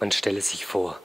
Man stelle sich vor,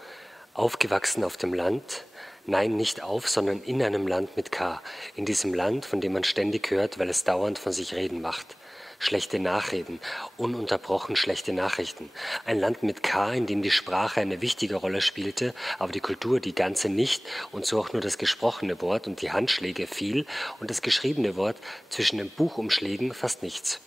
aufgewachsen auf dem Land, nein, nicht auf, sondern in einem Land mit K, in diesem Land, von dem man ständig hört, weil es dauernd von sich reden macht. Schlechte Nachreden, ununterbrochen schlechte Nachrichten. Ein Land mit K, in dem die Sprache eine wichtige Rolle spielte, aber die Kultur die ganze nicht und so auch nur das gesprochene Wort und die Handschläge viel und das geschriebene Wort zwischen den Buchumschlägen fast nichts.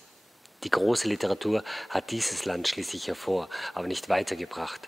Die große Literatur hat dieses Land schließlich hervor, aber nicht weitergebracht.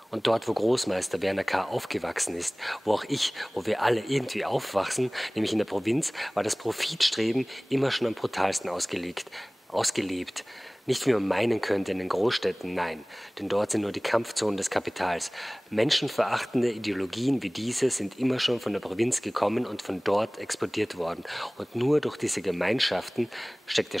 Und dort, wo Großmeister Werner K. aufgewachsen ist, wo auch ich, wo wir alle irgendwie aufwachsen, nämlich in der Provinz, war das Profitstreben immer schon am brutalsten ausgelegt, ausgelebt. Nicht wie man meinen könnte in den Großstädten, nein, denn dort sind nur die Kampfzonen des Kapitals. Menschenverachtende Ideologien wie diese sind immer schon von der Provinz gekommen und von dort exportiert worden. Und nur durch diese Gemeinschaften, steckt ja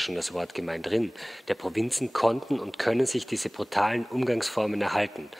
schon das Wort gemein drin, der Provinzen konnten und können sich diese brutalen Umgangsformen erhalten.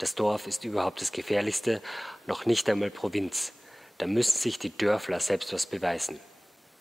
Das Dorf ist überhaupt das Gefährlichste, noch nicht einmal Provinz. Da müssen sich die Dörfler selbst was beweisen.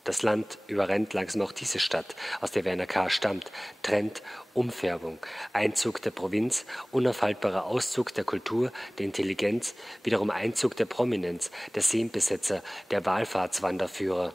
Das Land überrennt langsam auch diese Stadt, aus der Werner K. stammt. Trend, Umfärbung, Einzug der Provinz, unaufhaltbarer Auszug der Kultur, der Intelligenz, wiederum Einzug der Prominenz, der Seenbesetzer, der Wallfahrtswanderführer.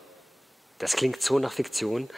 Das klingt so nach Fiktion,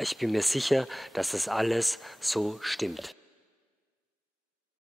ich bin mir sicher, dass das alles so stimmt.